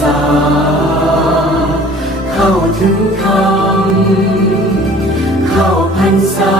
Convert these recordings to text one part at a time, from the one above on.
ษา เข้าถึงธรรมเข้าพรรษา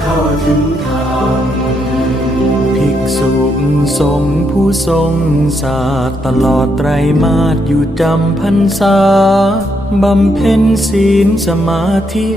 เข้าถึงธรรมภิกษุสงฆ์ผู้ทรงศาสตร์ตลอดไตรมาสอยู่จำพรรษาบำเพ็ญศีลสมาธิ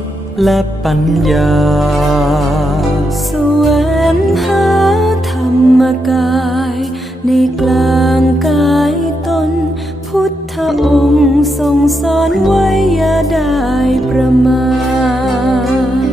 และปัญญา สวงหาธรรมกายในก สอนไว้อย่าได้ประมาท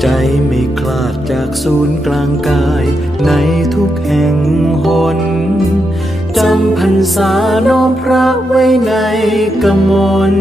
ใจไม่คลาดจากศูนย์กลางกาย ในทุกแห่งหนจำพรรษาน้อมพระไว้ในกมล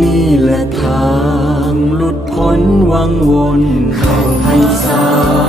นี่แหละทางหลุดพ้นวังวนเข้าพรรษา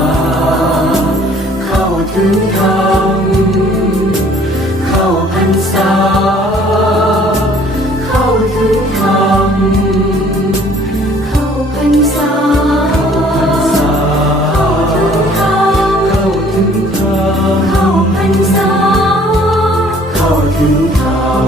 ถึงธรรม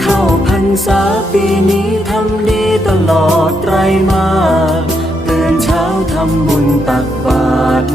เข้าพรรษาปีนี้ทำดีตลอดไตรมาสตื่นเช้าทำบุญตักบาตร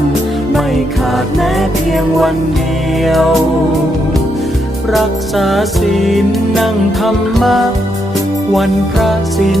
ไม่ขาดแม้เพียงวันเดียว รักษาศีลนั่งธรรมะวันพระศีล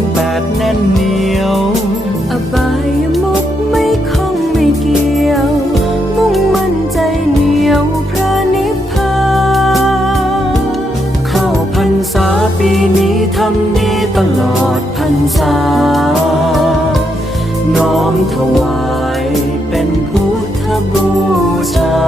ปีนี้ทำนี้ตลอดพรรษา น้อมถวายเป็นพุทธบูชา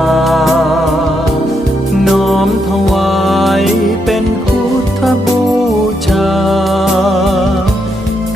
น้อมถวายเป็นพุทธบูชา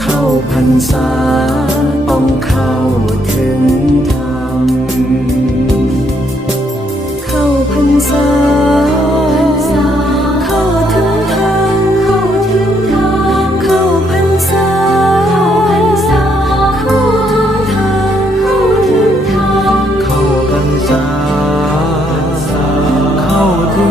เข้าพรรษา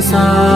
xa